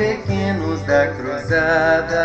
pequenos da cruzada,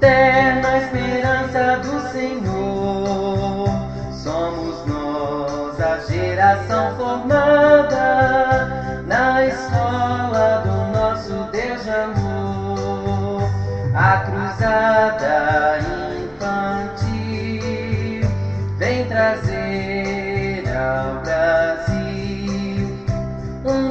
terna esperança do Senhor. Somos nós a geração formada na escola do nosso Deus de amor. A cruzada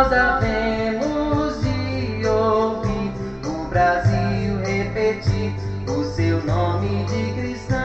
Nós havemos de ouvir o Brasil repetir o seu nome de cristão.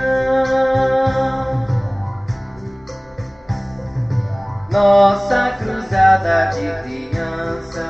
Nossa cruzada de crianças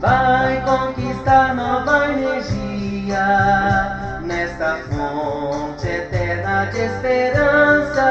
vai conquistar nova energia nesta fonte eterna de esperança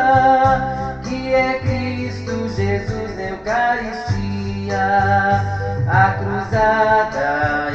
que é Cristo Jesus na Eucaristia. A cruzada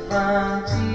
infantil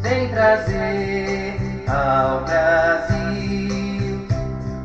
vem trazer ao Brasil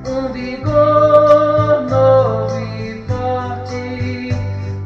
um vigor novo e forte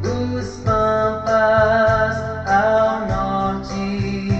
dos pampas ao norte,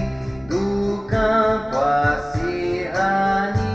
do campo à serrania,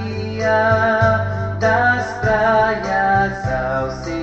das praias ao sertão.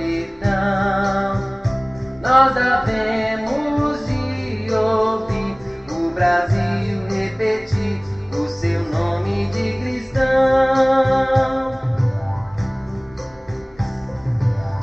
Nós havemos de ouvir o Brasil repetir o seu nome de cristão.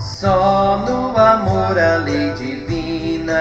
Só no amor a lei divina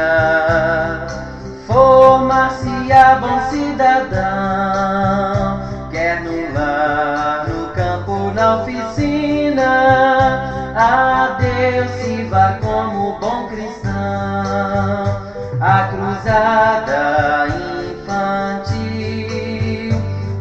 formar-se-á bom cidadão, quer no lar, no campo, na oficina, a Deus sirva como bom cristão. A cruzada infantil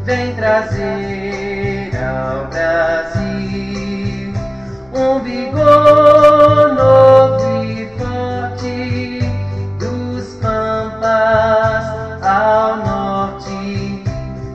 vem trazer ao Brasil um vigor novo e forte dos pampas ao norte,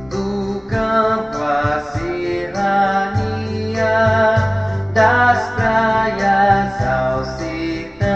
do campo à serrania, das praias ao sertão.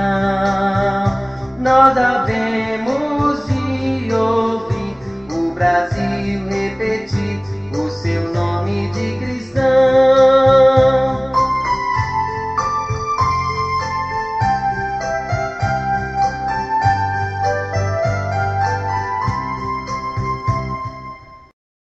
Nós havemos de ouvir o Brasil